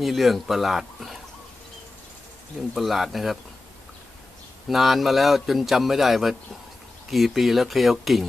มีเรื่องประหลาด เรื่องประหลาดนะครับ นานมาแล้วจนจำไม่ได้ว่ากี่ปีแล้วเคยเอากิ่ง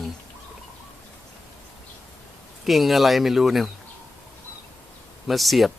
กิ่งอะไรไม่รู้เนี่ย มาเสียบ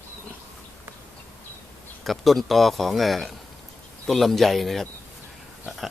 กับต้นตอของอต้นลำไยนะครับ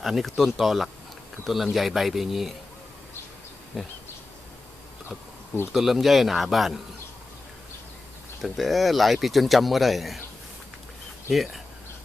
อันนี้คือต้นตอหลัก คือต้นลำไยใบเป็นอย่างนี้ปลูกต้นลำไยหนาบ้าน ตั้งแต่หลายปีจนจำว่าได้นี่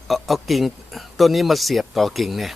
เอาเอากิ่งต้นนี้มาเสียบต่อกิ่งเนี่ย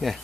เนี่ย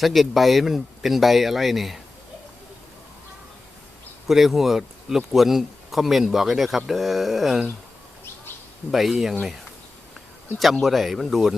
สังเกตใบมันเป็นใบอะไรนี่ผู้ใดหัวรบกวนคอมเมนต์บอกกันด้วยครับ เด้อใบอย่างนี่มันจำบ่ได้มันโดน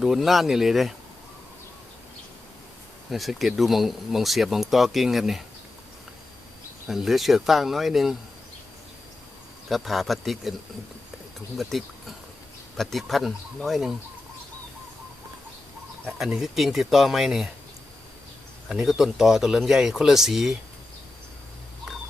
โดนน่านนี่เลยเด้สังเกตดูมองมองเสียบมองต่อกิ่งครับนี่ เหลือเชือกฟางน้อยหนึ่งก็ผ่าพลาสติกอันถุงพลาสติกพลาสติกพันน้อยหนึ่งอันนี้คือกิ่งที่ต่อไม้เนี่ยอันนี้ก็ต้นตอต้นลำไยคนละสี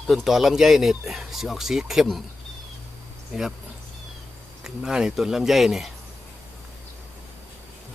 ต้นตอลำไยเนี่ยสีออกสีเข้มนี่ครับขึ้นมาในต้นลำไยเนี่ย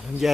ลำไย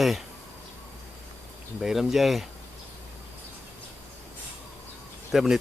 ใบลำไยแต่มันนี่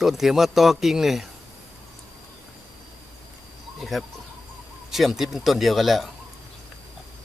ต้นเทียมาตอกิ่งนี่นี่ครับ เชื่อมติดเป็นต้นเดียวกันแล้ว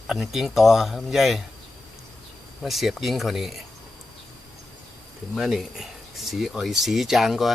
อันนี้กิ่งตอลำไยมาเสียบกิ่งเขานี่ถึงมานี่ สีอ่อยสีจางกว่า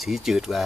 สีจืดกว่า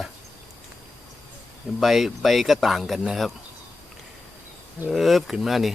ใบใบก็ต่างกันนะครับเออขึ้นมานี่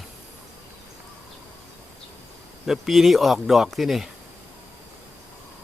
แล้วปีนี้ออกดอกที่นี่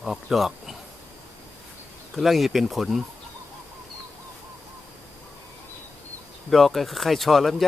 ออกดอก กำลังจะเป็นผล ดอกก็คล้ายๆชอลำไย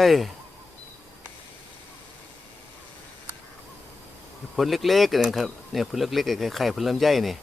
ผลเล็กๆนะครับเนี่ยผลเล็กๆคล้ายๆผลลำไยนี่เนี่ย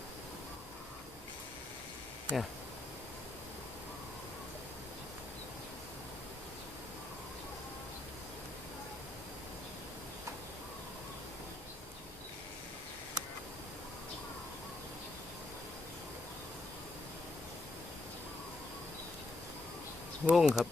งงครับ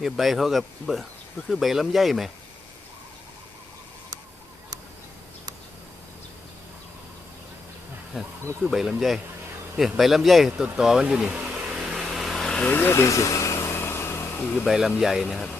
นี่ใบเขากับก็คือใบลำไยไหมก็คือใบลำไยเนี่ยใบลำไยต้นตอมันอยู่นี่เยวเดี๋ยวสินี่คือใบลำไยนะครับ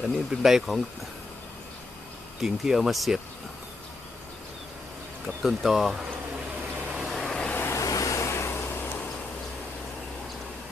อันนี้เป็นใบของกิ่งที่เอามาเสียบกับต้นตอ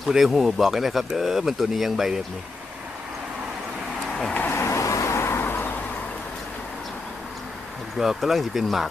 ผู้ใดหูบอกกันนะครับเด้อมันตัวนี้ยังใบแบบนี้ดอกกำลังจะเป็นหมาก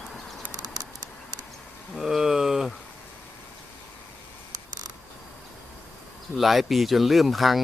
เออ หลายปีจนลืมหัง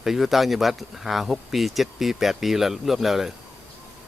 ไปอยู่ต่างจังหวัดหาหกปีเจ็ดปีแปดปีแล้วรวมแล้วเลย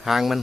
หางมัน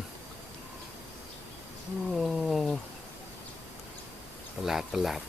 ประหลาดประหลาด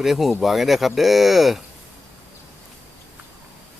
คุณได้หูบอกกันเด้ครับ เด้อ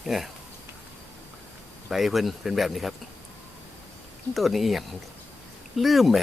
เนี่ยใบเพิ่นเป็นแบบนี้ครับต้นนี้อย่างลืมแหม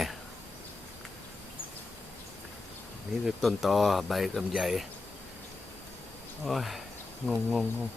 นี่คือต้นตอใบลำไยโอ้ยงงงงงง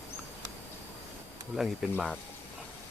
ร่างนี้เป็นหมาก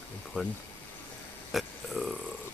เป็นผลเออ